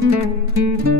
うん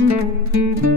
Música